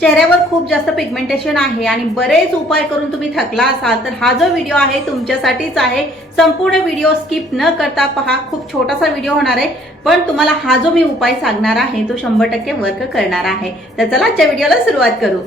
चेहऱ्यावर खूप जास्त पिगमेंटेशन आहे आणि बरेच उपाय करून तुम्ही थकला असाल तर हा जो व्हिडिओ आहे तुमच्यासाठीच आहे. संपूर्ण व्हिडिओ स्किप न करता पहा खूप छोटासा व्हिडिओ होणार आहे. पण तुम्हाला हा जो मी उपाय सांगणार आहे तो शंभर टक्के वर्क करणार आहे. तर चला आजच्या व्हिडिओला सुरुवात करू.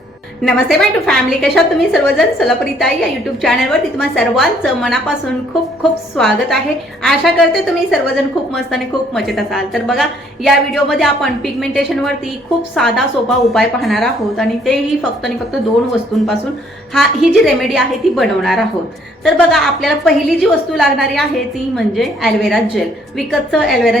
नमस्ते माय टू फॅमिली कशा तुम्ही? सर्वजण सोलापुरी ताई या युट्यूब चॅनलवरती तुम्हा सर्वांचं मनापासून खूप खूप स्वागत आहे. आशा करते तुम्ही सर्वजण खूप मस्त आणि खूप मजेत असाल. तर बघा या व्हिडिओमध्ये आपण पिगमेंटेशनवरती खूप साधा सोपा उपाय पाहणार आहोत आणि तेही फक्त आणि फक्त दोन वस्तूंपासून हा ही जी रेमेडी आहे ती बनवणार आहोत. तर बघा आपल्याला पहिली जी वस्तू लागणारी आहे ती म्हणजे ॲल्वेरा जेल विकतचं ॲल्वेरा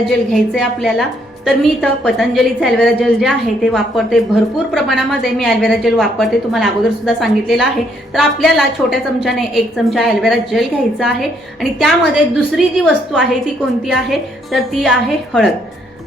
जेल घ्यायचं आहे आपल्याला. तर मी इथं पतंजलीचं ॲल्वेरा जेल जे आहे ते वापरते. भरपूर प्रमाणामध्ये मी ॲल्वेरा जेल वापरते. तुम्हाला अगोदर सुद्धा सांगितलेलं आहे. तर आपल्याला छोट्या चमच्याने एक चमचा ॲल्वेरा जेल घ्यायचा आहे. आणि त्यामध्ये दुसरी जी वस्तू आहे ती कोणती आहे? तर ती आहे हळद.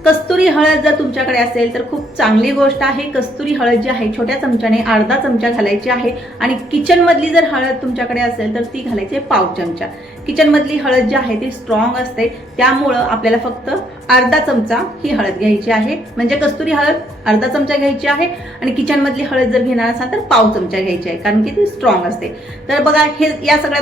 कस्तुरी हळद जर तुमच्याकडे असेल तर खूप चांगली गोष्ट आहे. कस्तुरी हळद जी आहे छोट्या चमच्याने अर्धा चमचा घालायची आहे. आणि किचनमधली जर हळद तुमच्याकडे असेल तर ती घालायची आहे पाव चमचा. किचनमधली हळद जी आहे ती स्ट्रॉंग असते. त्यामुळं आपल्याला फक्त अर्धा चमचा ही हळद घ्यायची आहे. म्हणजे कस्तुरी हळद अर्धा चमचा घ्यायची आहे आणि किचनमधली हळद जर घेणार असाल तर पाव चमचा घ्यायची आहे कारण की ती स्ट्रॉंग असते. तर बघा हे या सगळ्या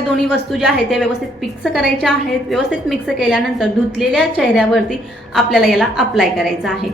दोन्ही वस्तू ज्या आहेत त्या व्यवस्थित मिक्स करायच्या आहेत. व्यवस्थित मिक्स केल्यानंतर धुतलेल्या चेहऱ्यावरती आपल्याला याला अप्लाय करायचं आहे.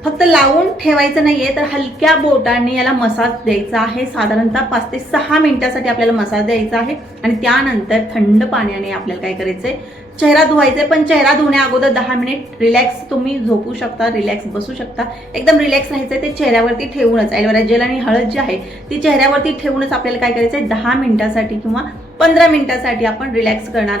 फक्त लावून ठेवायचं नाहीये तर हलक्या बोटाने याला मसाज द्यायचा आहे. साधारणतः पाच ते सहा मिनिटासाठी आपल्याला मसाज द्यायचा आहे. आणि त्यानंतर थंड पाण्याने आपल्याला काय करायचंय? चेहरा धुवायचा पण चेहरा धुण्या अगोदर दहा मिनिट रिलॅक्स तुम्ही झोपू शकता रिलॅक्स बसू शकता. एकदम रिलॅक्स राहायचंय ते चेहऱ्यावरती ठेवूनच. ॲलोवेरा जेल आणि हळद जी आहे ती चेहऱ्यावरती ठेवूनच आपल्याला काय करायचं आहे दहा मिनिटासाठी किंवा पंधरा मिनिटासाठी आपण रिलॅक्स करणार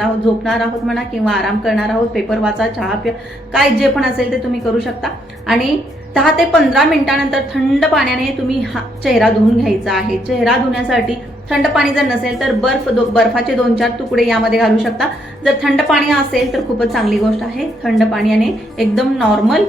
आहोत झोपणार आहोत म्हणा किंवा आराम करणार आहोत पेपर वाचा चहा प्या काय जे पण असेल ते तुम्ही करू शकता. आणि दहा ते पंधरा मिनिटानंतर थंड पाण्याने तुम्ही हा चेहरा धुवून घ्यायचा आहे. चेहरा धुण्यासाठी थंड पाणी जर नसेल तर बर्फ दो बर्फाचे दोन चार तुकडे यामध्ये घालू शकता. जर थंड पाणी असेल तर खूपच चांगली गोष्ट आहे. थंड पाण्याने एकदम नॉर्मल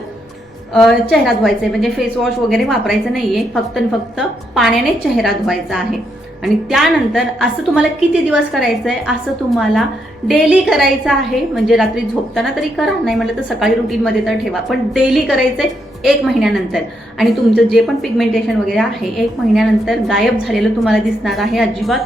चेहरा धुवायचा आहे. म्हणजे फेस वॉश वगैरे वापरायचं नाहीये. फक्त आणि फक्त पाण्याने चेहरा धुवायचा आहे. आणि त्यानंतर असं तुम्हाला किती दिवस करायचं आहे असं तुम्हाला डेली करायचं आहे. म्हणजे रात्री झोपताना तरी करा नाही म्हटलं तर सकाळी रुटीनमध्ये तर ठेवा. पण डेली करायचं आहे एक महिन्यानंतर. आणि तुमचं जे पण पिगमेंटेशन वगैरे आहे एक महिन्यानंतर गायब झालेलं तुम्हाला दिसणार आहे अजिबात.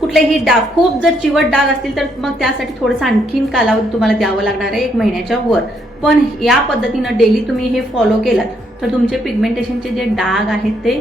कुठलेही डाग खूप जर चिवट डाग असतील तर मग त्यासाठी थोडंसं आणखीन कालावधी तुम्हाला द्यावं लागणार आहे एक महिन्याच्या वर. पण या पद्धतीनं डेली तुम्ही हे फॉलो केलात तर तुमचे पिगमेंटेशनचे जे डाग आहेत ते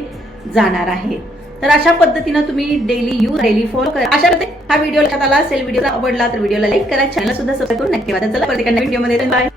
जाणार आहेत. तर अशा पद्धतीनं तुम्ही डेली यू डेली फॉलो करा. अशा हा व्हिडिओ लक्षात आला असेल व्हिडिओ आवडला तर व्हिडिओला लाईक करा. चॅनल सुद्धा सबस्क्राईब करून नक्की वाचा. चला प्रत्येक नवीन व्हिडिओमध्ये बाय